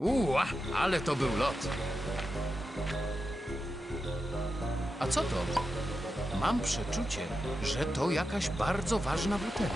Uła, ale to był lot. A co to? Mam przeczucie, że to jakaś bardzo ważna butelka.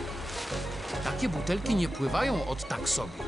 Takie butelki nie pływają od tak sobie.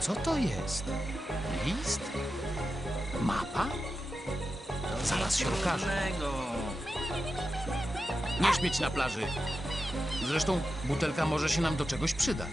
Co to jest? List? Mapa? Zaraz się okaże. Nie śmieć na plaży. Zresztą butelka może się nam do czegoś przydać.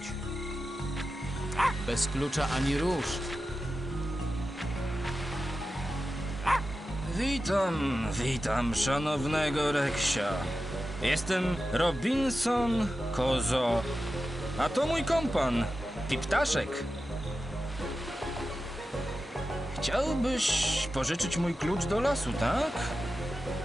Bez klucza ani róż. Witam, witam szanownego Reksia. Jestem Robinson Kozo, a to mój kompan, Piptaszek. Chciałbyś pożyczyć mój klucz do lasu, tak?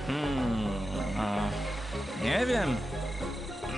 Hmm, a, nie wiem.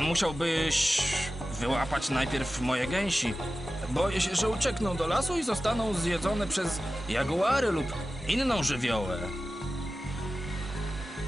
Musiałbyś wyłapać najpierw moje gęsi. Boję się, że uciekną do lasu i zostaną zjedzone przez jaguary lub inną żywiołę.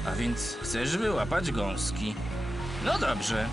A więc chcesz wyłapać gąski? No dobrze.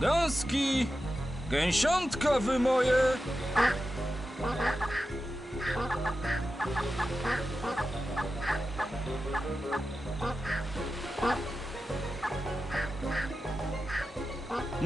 Gąski! Gęsiątka wy moje!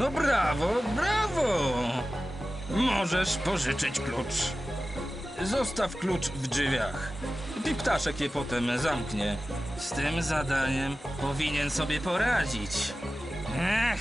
No brawo, brawo! Możesz pożyczyć klucz. Zostaw klucz w drzwiach. I ptaszek je potem zamknie. Z tym zadaniem powinien sobie poradzić. Ech.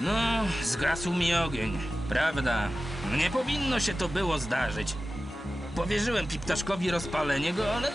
No, zgasł mi ogień, prawda? Nie powinno się to było zdarzyć. Powierzyłem Piptaszkowi rozpalenie go, ale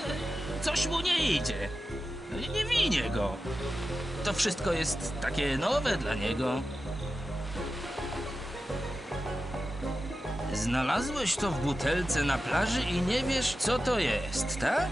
coś mu nie idzie. Nie winię go. To wszystko jest takie nowe dla niego. Znalazłeś to w butelce na plaży i nie wiesz, co to jest, tak?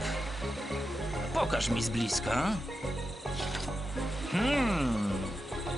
Pokaż mi z bliska. Hmm,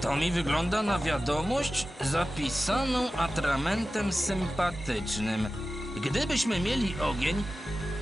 to mi wygląda na wiadomość zapisaną atramentem sympatycznym. Gdybyśmy mieli ogień,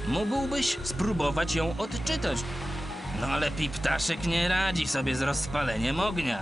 mógłbyś spróbować ją odczytać. No ale piptaszek nie radzi sobie z rozpaleniem ognia.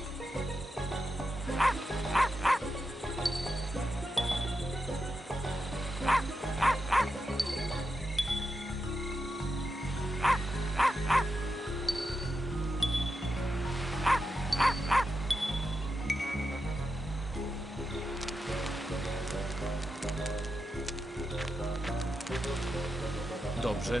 Dobrze.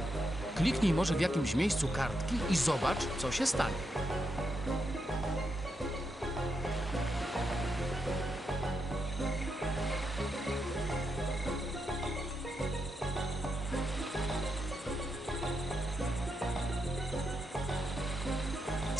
Kliknij może w jakimś miejscu kartki i zobacz, co się stanie.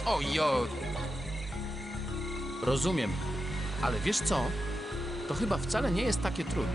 Ojo. Rozumiem, ale wiesz co? To chyba wcale nie jest takie trudne.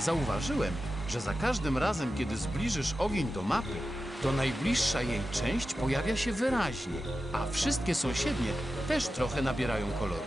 Zauważyłem, że za każdym razem, kiedy zbliżysz ogień do mapy, to najbliższa jej część pojawia się wyraźnie, a wszystkie sąsiednie też trochę nabierają koloru.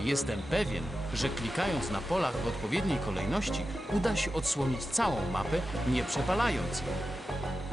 Jestem pewien, że klikając na polach w odpowiedniej kolejności uda się odsłonić całą mapę, nie przepalając jej.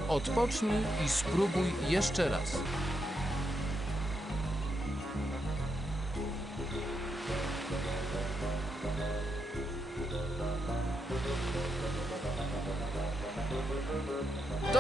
Odpocznij i spróbuj jeszcze raz.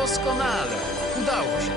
Doskonale! Udało się.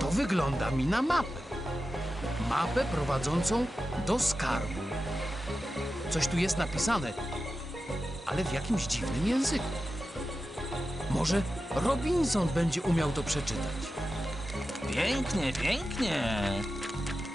To wygląda mi na mapę. Mapę prowadzącą do skarbu. Coś tu jest napisane, ale w jakimś dziwnym języku. Może Robinson będzie umiał to przeczytać. Pięknie, pięknie.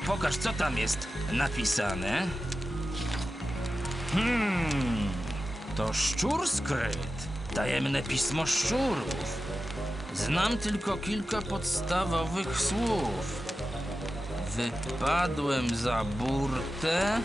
Pokaż, co tam jest napisane. Hmm, to szczur skryt. Tajemne pismo szczurów. Znam tylko kilka podstawowych słów. Wypadłem za burtę.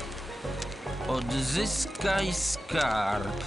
Odzyskaj skarb.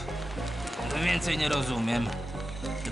Więcej nie rozumiem.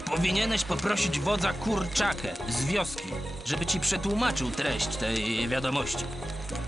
Powinieneś poprosić wodza Kurczakę z wioski, żeby ci przetłumaczył treść tej wiadomości.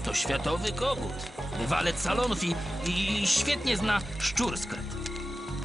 To światowy kogut, walec salonów i, i świetnie zna szczurskret.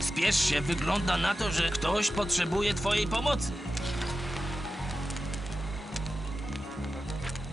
Spiesz się, wygląda na to, że ktoś potrzebuje twojej pomocy.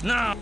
No,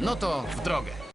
No to w drogę.